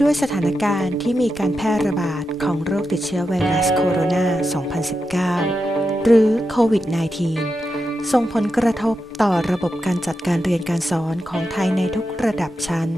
ด้วยสถานการณ์ที่มีการแพร่ระบาดของโรคติดเชื้อไวรัสโคโรนา 2019 หรือโควิด -19 ส่งผลกระทบต่อระบบการจัดการเรียนการสอนของไทยในทุกระดับชั้น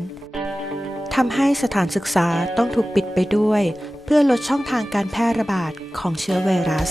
ทำให้สถานศึกษาต้องถูกปิดไปด้วย เพื่อลดช่องทางการแพร่ระบาดของเชื้อไวรัส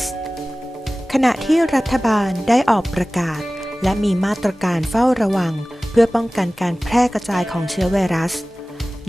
ขณะที่รัฐบาลได้ออกประกาศ และมีมาตรการเฝ้าระวัง เพื่อป้องกันการแพร่กระจายของเชื้อไวรัส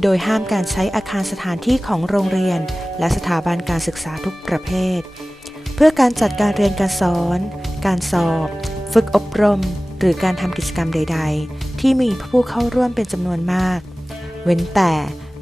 โดยห้ามการใช้อาคารสถานที่ของโรงเรียน และสถาบันการศึกษาทุกประเภท เพื่อการจัดการเรียนการสอน การสอบ ฝึกอบรม หรือการทำกิจกรรมใด ๆ ที่มีผู้เข้าร่วมเป็นจำนวนมาก เว้นแต่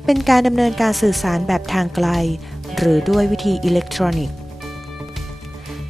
เป็นการดำเนินการสื่อสารแบบทางไกล หรือด้วยวิธีอิเล็กทรอนิกส์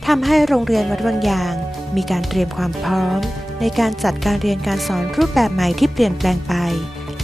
ทำให้โรงเรียนวัดวังยาง มีการเตรียมความพร้อม ในการจัดการเรียนการสอนรูปแบบใหม่ที่เปลี่ยนแปลงไป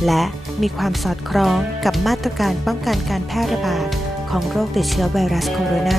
และมีความสอด คล้องกับมาตรการป้องกันการแพร่ระบาดของโรคติดเชื้อไวรัสโคโรนา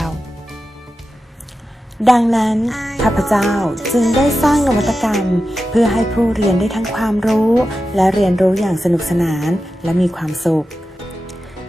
2019 ดังนั้นข้าพเจ้าจึงได้สร้างนวัตกรรม เพื่อให้ผู้เรียนได้ทั้งความรู้ และเรียนรู้อย่างสนุกสนานและมีความสุข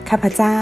ข้าพเจ้า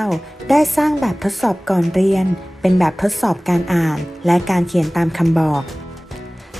ได้สร้างแบบทดสอบก่อนเรียน เป็นแบบทดสอบการอ่าน และการเขียนตามคำบอก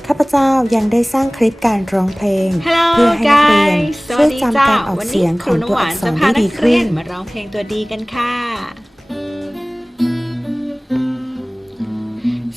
ข้าพเจ้ายังได้สร้างคลิปการร้องเพลง Hello เพื่อให้นักเรียน guys สช่วัวยสดีจำเจ้าการออกวันเสีนี้ยงคขรูองน้ำตัวหวาอันกษจะรพาได้นัดีกขึ้เรียนนมาร้องเพลงตัวดีกันค่ะ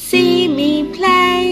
See me play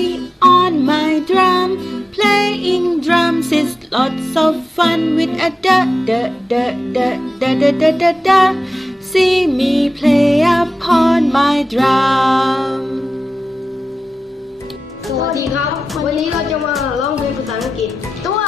on my drum playing drums is lots of fun with a da da da da da da da da da See me play upon my drum สวัส ดีครับ วันนี้เราจะมาร้องเพลงภาษาอังกฤษตัว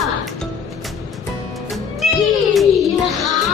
ดีนะครับ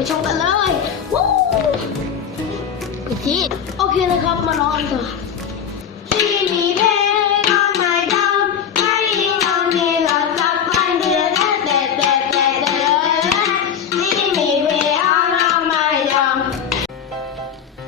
ปชมกันเลยว้วอีกทีโอเคนะครับมาลองกันต่อ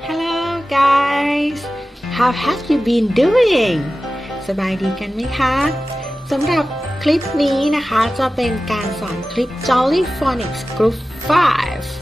Hello guys how have you been doing สบายดีกันไหมคะสำหรับคลิปนี้นะคะจะเป็นการสอนคลิป Jolly Phonics Group 5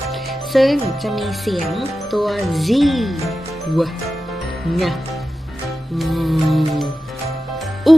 ซึ่งจะมีเสียงตัว Z w ng อืมอุ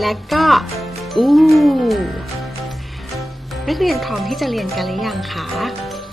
และก็อูนักเรียนพร้อมที่จะเรียนกันหรือยังคะ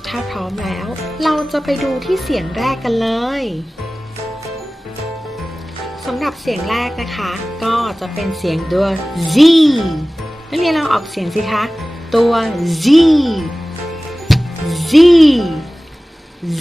ถ้าพร้อมแล้ว เราจะไปดูที่เสียงแรกกันเลยสำหรับเสียงแรกนะคะ ก็จะเป็นเสียงตัว Z นักเรียนลองออกเสียงสิคะ ตัว Z Z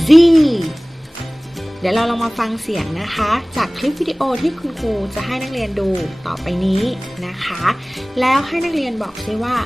Z เดี๋ยวเราลองมาฟังเสียงนะคะ จากคลิปวิดีโอที่คุณครูจะให้นักเรียนดูต่อไปนี้นะคะ แล้วให้นักเรียนบอกซิว่า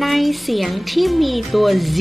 ในเสียงที่มีตัว Z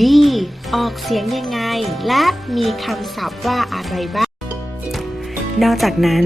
ออกเสียงยังไง และมีคำศัพท์ว่าอะไรบ้าง นอกจากนั้น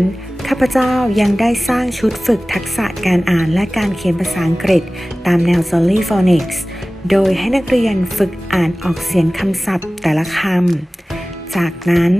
ข้าพเจ้ายังได้สร้างชุดฝึกทักษะการอ่านและการเขียนภาษาอังกฤษ ตามแนว Solly Phonics โดยให้นักเรียนฝึกอ่านออกเสียงคำศัพท์แต่ละคำ จากนั้น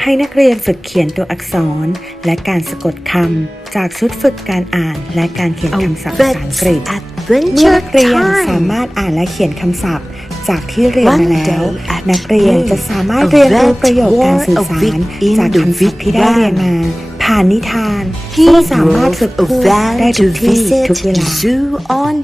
ให้นักเรียนฝึกเขียนตัวอักษร และการสะกดคำจากชุดฝึกการอ่านและการเขียนคำศัพท์ภาษาอังกฤษเมื่อนักเรียนสามารถอ่านและเขียนคำศัพท์ จากที่เรียนมาแล้ว นักเรียนจะสามารถเรียนรู้ประโยคการสื่อสารจากคำศัพท์ที่ได้เรียนมาผ่านนิทานซึ่งสามารถฝึกพูดได้ทุกที่ทุกเวลา zoo on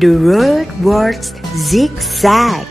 the road was zigzag.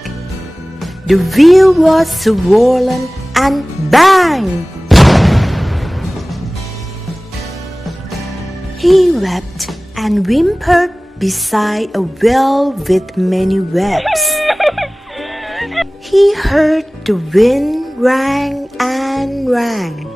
The wheel was swollen and bang. He wept and whimpered beside a well with many webs. He heard the wind rang and rang.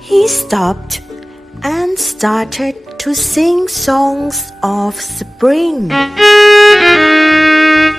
He stopped and started to sing songs of spring.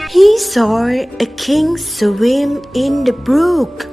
he saw a king swim in the brook.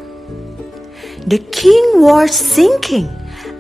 The king was sinking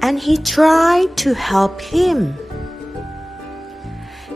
and he tried to help him.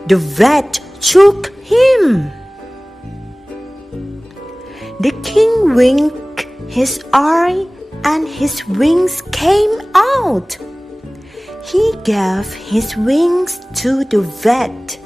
The vet shook him. The king winked his eye and his wings came out. He gave his wings to the vet.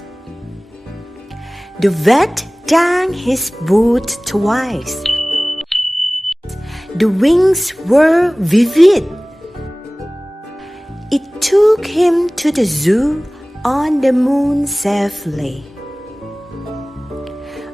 The vet dang his boot twice. The wings were vivid. It took him to the zoo on the moon safely.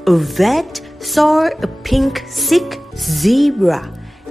A vet saw a pink sick zebra.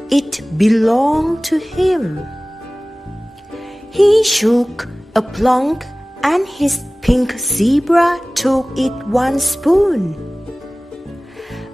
It belonged to him. He shook a plunk and his pink zebra took it one spoon.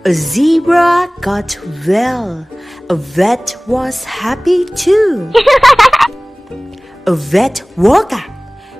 A zebra got well. A vet was happy too. a vet woke up.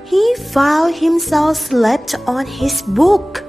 He found himself slept on his book.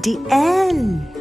The end.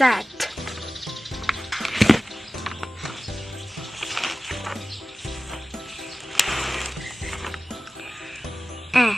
สัต a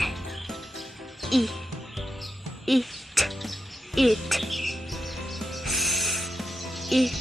i it it it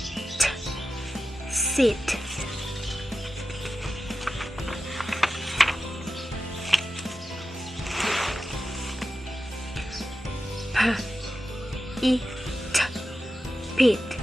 sit p it Pete.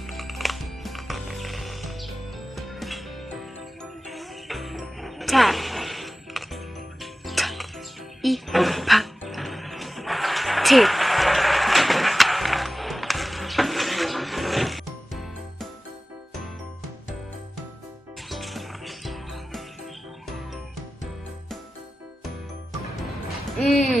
อืม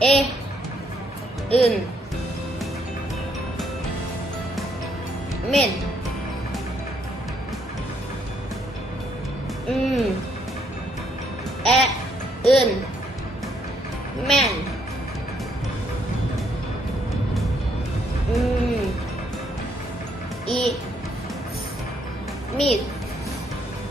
เอ อื่น เม่น อืม แอ อื่น แม่น อืม อี มีด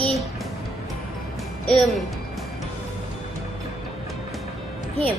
อีอึมหิม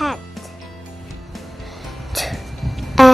pat a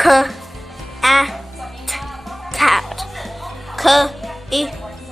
k a cat k i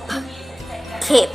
p keep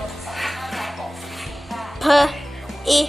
p i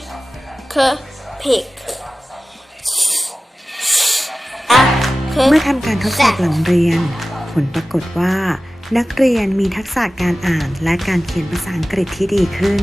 k pick. เมื่อทำการทดสอบหลังเรียน ผลปรากฏว่า นักเรียนมีทักษะการอ่านและการเขียนภาษาอังกฤษที่ดีขึ้น